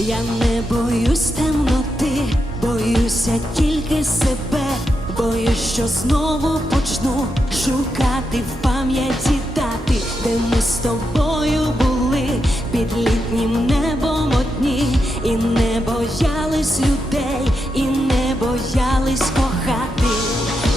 Я не боюсь темноти, боюся тільки себе, боюсь, що знову почну шукати в пам'яті дати, де ми з тобою були під літнім небом одні, і не боялись людей, і не боялись кохати,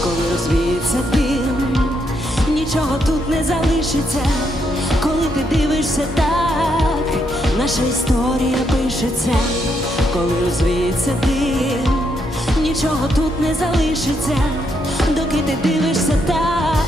коли розвіється дим, нічого тут не залишиться, коли ти дивишся так, наша історія пишеться, коли розвіється дим, нічого тут не залишиться, доки ти дивишся так,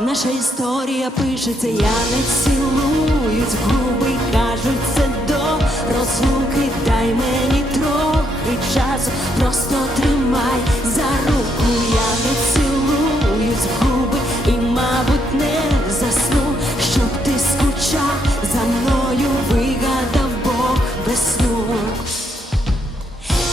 наша історія пишеться, я не цілують губи, кажуть це до розлуки, дай мені трохи часу, просто тримай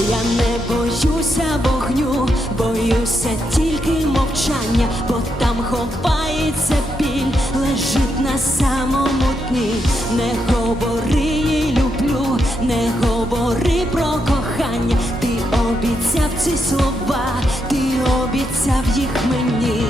Я не боюся вогню, боюся тільки мовчання, бо там ховається біль, лежить на самому дні. Не говори їй люблю, не говори про кохання. Ти обіцяв ці слова, ти обіцяв їх мені,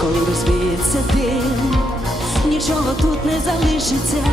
коли розвіється дим, нічого тут не залишиться,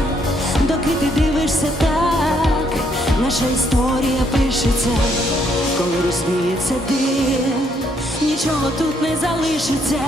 доки ти дивишся так, наша історія нічого тут не залишиться,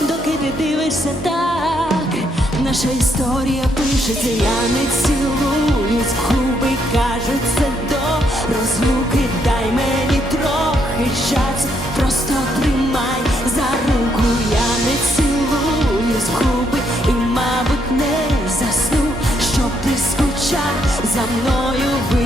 доки ти дивишся так, наша історія пишеться, я не цілуюсь в губи, кажуть це до розлуки, дай мені трохи часу, просто тримай за руку, я не цілуюсь в губи і, мабуть, не засну, щоб ти скучав за мною вигадав